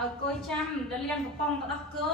ឲ្យកុយចាំទៅលៀងកំប៉ុងទៅដោះគោ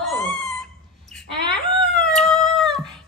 អា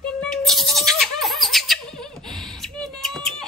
ទីនឹងនេះនេះនេះ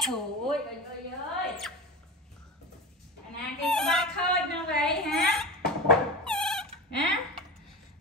អូយអើយអើយអើយអាណាគេក្បាលខូចនឹងវ៉ៃហាហា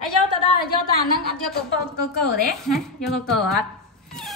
អាយកទៅដល់យកទៅអាហ្នឹងអត់យកកកកកទេហ៎យកកកអត់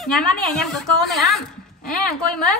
ញ៉ាំអត់នេះញ៉ាំកកនេះអត់អេអង្គុយមើល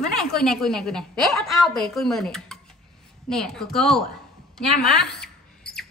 មើលនេះអង្គុយនេះអង្គុយនេះអង្គុយនេះទេអត់អោបទេអង្គុយមើលនេះនេះកកញ៉ាំអត់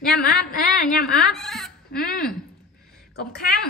ញ៉ាំអត់អាញ៉ាំអត់អឺកុំខំ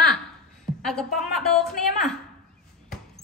មកឲ្យកំប៉ុងមកដូរគ្នាមក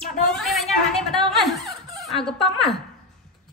មកដូរគ្នាញ៉ាំអានេះម្ដងហ្នឹងឲ្យកំប៉ុងមក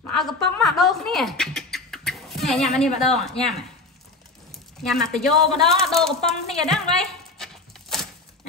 មកឲ្យកំប៉ុងមកដូរគ្នានេះញ៉ាំអានេះម្ដងញ៉ាំញ៉ាំអាតយោម្ដងដូរកំប៉ុងគ្នាហ្នឹងវ៉ៃ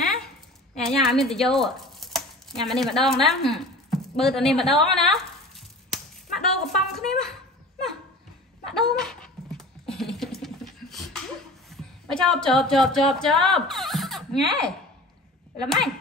ណានេះញ៉ាំអាមានតយោញ៉ាំអានេះម្ដងហ្នឹងបើតអានេះម្ដងណាមកដូរកំប៉ុងគ្នាមកមកមកដូរមក មកចប់ចប់ចប់ចប់ចប់ញ៉ែល្មាញ់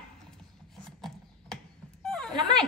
ល្មាញ់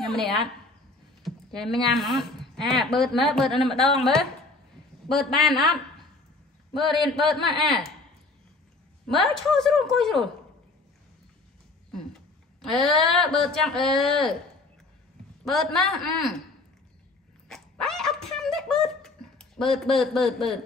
ញ៉ាំនេះអត់ចេះមិនញ៉ាំអត់អាបឺតមើលបឺតអានេះម្ដងមើលបឺតបានអត់មើលរៀនបឺតមកអាមើលឈរស្រួលអង្គុយស្រួលអឺបឺតចឹងអឺបឺតមកអឺបាយអត់ខំទេបឺត បឺតបឺតបឺតបឺត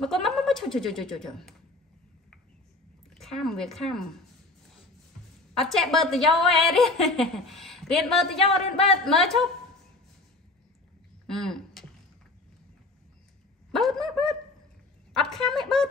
មកកុំមកមកឈុជុជុជុជុខំវាខំអត់ចេះបឺតទៅយោអេរៀនរៀនបឺតទៅយោរៀនបឺតមើលឈប់អឺបឺតមកបឺតអត់ខំទេបឺត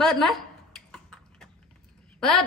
បឺតមកបឺត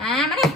អាអត់ខំទេ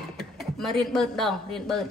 បឺតបឺតបឺតកូនបឺតណែអត់អត់ប្រយ័ត្ននោះទេនេះអាមកនេះមករៀនបឺតដងរៀនបឺត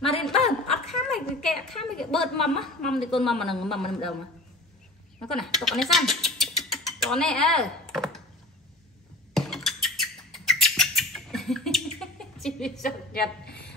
មករៀនបឺតអត់ខំទេគេអត់ខំទេគេបឺតមុំមុំទីកូនមុំមកនឹងមុំម្ដងមកមកកូនណាទុកនេះសិនតោះនេះអើជីវិតសុខចិត្ត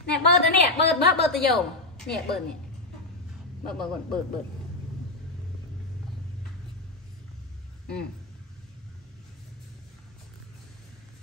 នេះបឺតទៅនេះបឺតមើលបឺតទៅយោនេះបឺតនេះមើលបើកូនបឺតបឺតអឺ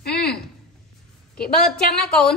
អឺ គេបឺតចឹងណាកូន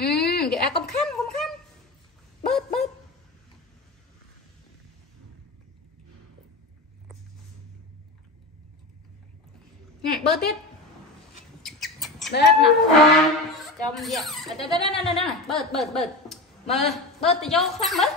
អឺគេអាកុំខំកុំខំបឺតបឺតនេះបឺតទៀតបឺតណាចំយកទៅទៅទៅទៅបឺតបឺតបឺតមើលបឺតទៅយកខ្លះមើល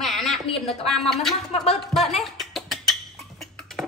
ម៉ែអាណាមាននៅក្បាលមកមកមកបឺតបឺតនេះ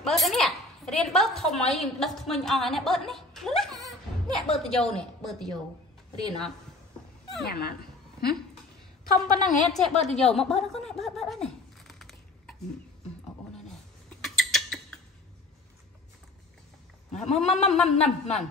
បឺតនេះរៀនបឺតធំអីដុសថ្មិញអស់ហើយនេះបឺតនេះ នេះបឺតទៅយកនេះបឺតទៅយករៀនអត់ញ៉ាំអត់ធំប៉ុណ្ណឹងហេតុចេះបឺតទៅយកមកបឺតកូននេះបឺតបឺតនេះអូអូនេះមកមកមកមកមកមក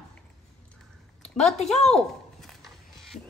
បើទៅយោ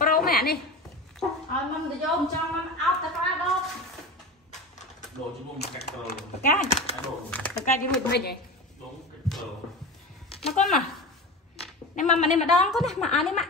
ប្រូម៉ែនេះឲ្យមកទៅយោមិនចង់មកអោបទៅក្បាលដប đồ chứ không cạch tờ បកាច់ cái đồ បកាច់យូរមិនហី đúng cạch នេះមកមកនេះម្ដងកូនណាមកអានេះមក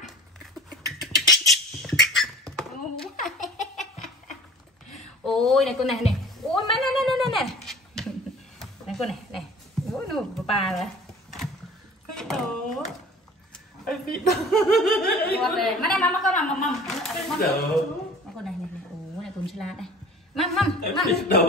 អូយនេះកូននេះនេះអូយម៉ែនេះនេះនេះនេះនេះកូននេះនេះអូយនោះប៉ាលើ cái tờ anh bị tờ គាត់ទេមកនេះមកមកកូនមកមកមក cái tờ មកកូននេះនេះអូនេះកូនឆ្លាតដែរមកមកមក cái tờ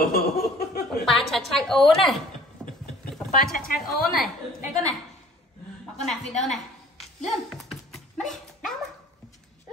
ប៉ាឆាឆៅអូនណាប៉ាឆាឆៅអូនណា đây con này មកកូនណាវីដេអូណា លឿនមកនេះដើរមក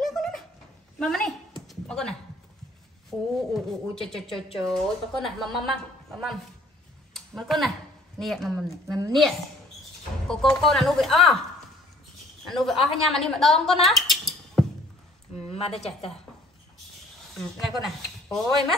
លឿនកូនណាមកមកនេះមកកូនណាអូអូអូអូចុចចុចចុចចុចមកកូនណាមកមកមកមកមកកូនណានេះមកមកនេះមកនេះកូកូកូនអានោះវាអស់អានោះវាអស់ញ៉ាំអានេះម្ដងកូនណាមកទៅចាស់ចាស់នេះកូនណាអូយម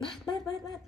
bát bát bát bát.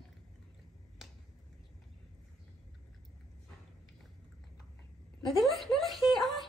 Nó thế nó nó hi ơi.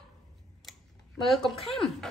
Mở cổng khăm.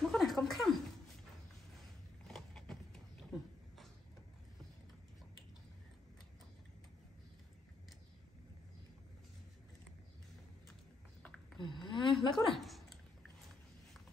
Nó có nào cổng khăm. Mới có nào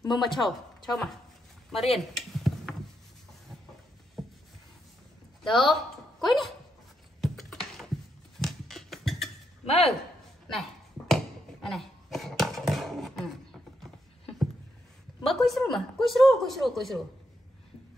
mưa mà trầu trầu mà ខំមើលកូនណាមើលមកឈោឈោមកមករៀនទៅគួយនេះមើលណែអានេះអឺមើលគួយស្រួលមើលគួយស្រួលគួយស្រួលគួយស្រួល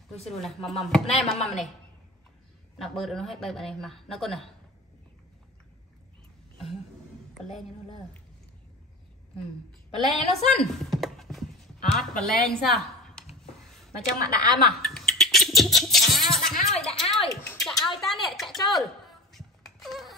គួយស្រួលណា ម៉ាំម៉ាំណែម៉ាំម៉ាំនេះណាបើដល់នោះឲ្យបើអានេះមកណាកូនណាអឺបលែងនោះលើបលែងនោះសិនអត់បលែងសោះមកចង់មកដាក់ឲ្យមកដាក់ឲ្យដាក់ឲ្យចាក់ឲ្យតានេះចាក់ចូល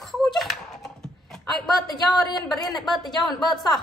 ខូចឲ្យបើតយោរៀនបរៀនឲ្យបើតយោមិនបើតសោះ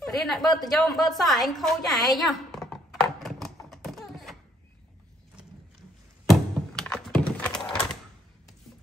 បរៀនឲ្យបើតយោមិនបើតសោះឯងខូចឯងហ៎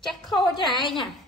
ចេះខូចឯងហ៎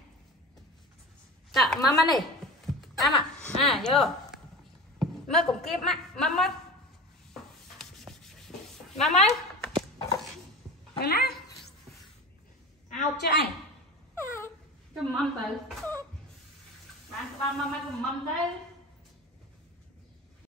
Tạ, mama này. Am ạ. À, vô. Mơ cùng kiếp mắt. Mama. Mama. Mama. Ao chạy. Cái mâm tử. Bạn các ba mama cùng mâm tới.